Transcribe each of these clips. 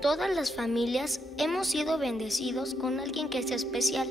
Todas las familias hemos sido bendecidos con alguien que es especial.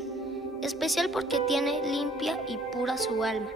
Especial porque tiene limpia y pura su alma.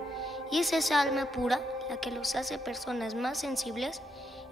Y es esa alma pura la que los hace personas más sensibles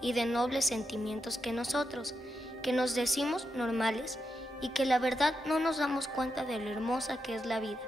y de nobles sentimientos que nosotros, que nos decimos normales y que la verdad no nos damos cuenta de lo hermosa que es la vida.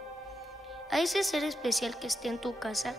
A ese ser especial que esté en tu casa,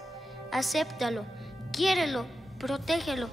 acéptalo, quiérelo, protégelo,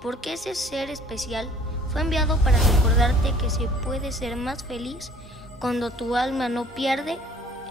porque ese ser especial fue enviado para recordarte que se puede ser más feliz cuando tu alma no pierde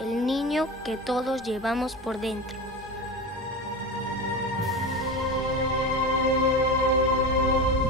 el niño que todos llevamos por dentro.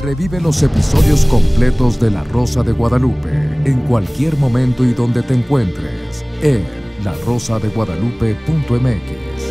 Revive los episodios completos de La Rosa de Guadalupe en cualquier momento y donde te encuentres en larosadeguadalupe.mx.